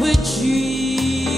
with Jesus.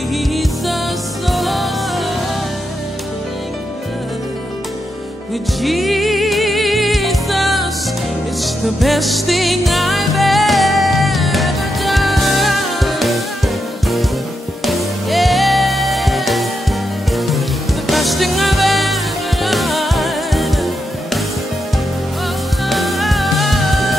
It's the best thing.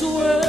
Than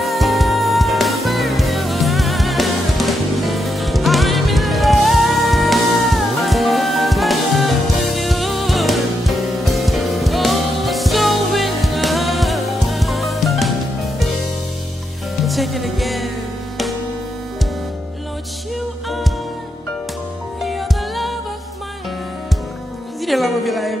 The love of your life.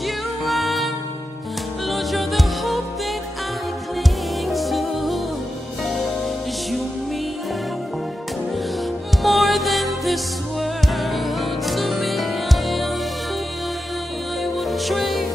You are, Lord, you're the hope that I cling to. You mean more than this world to me. I, I would trade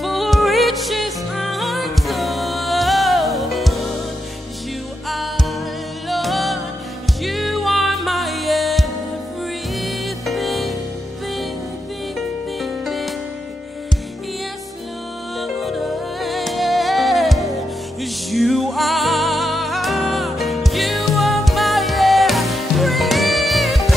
for riches untold. You are.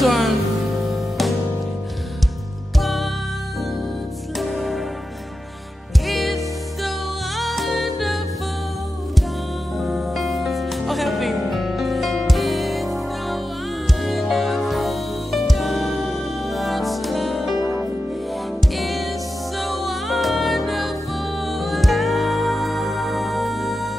You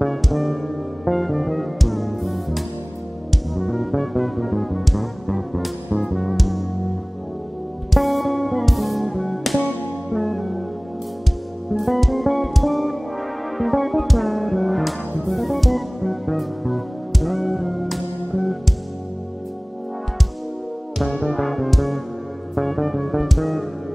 No, Grace,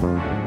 wait,